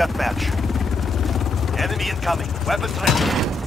deathmatch. Enemy incoming. Weapons ready.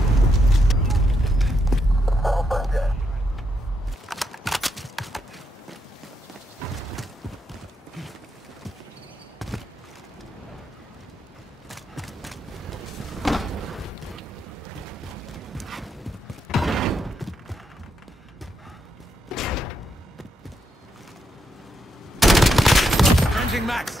Changing mags.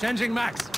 Changing mags.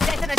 Setting a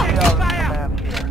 We are command here.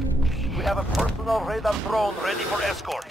We have a personal radar drone ready for escort.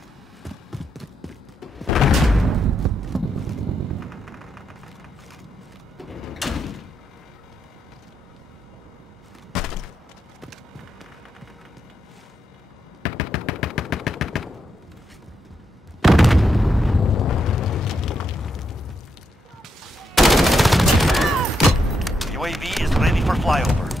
UAV is ready for flyover.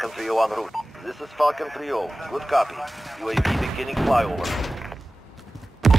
Falcon 3 en route. This is Falcon 3 Good copy. UAV beginning flyover.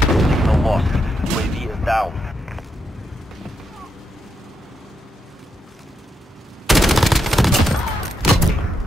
Signal lost. UAV is down.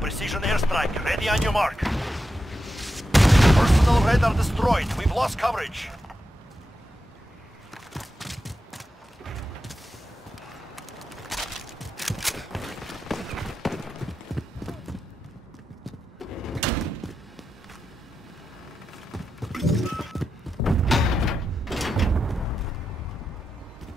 Precision airstrike. Ready on your mark. Personal radar destroyed. We've lost coverage.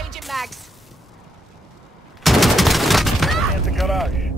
changing mags. At the garage.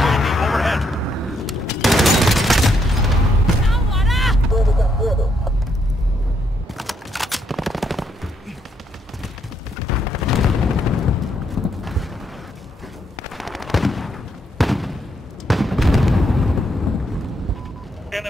UAV overhead.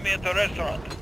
Enemy at the restaurant.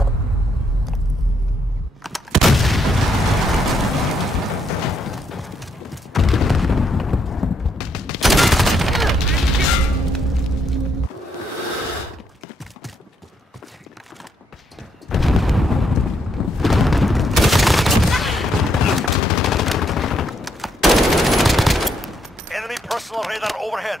missile radar overhead.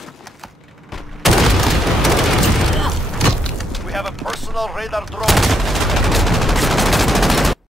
We have a personal radar drone.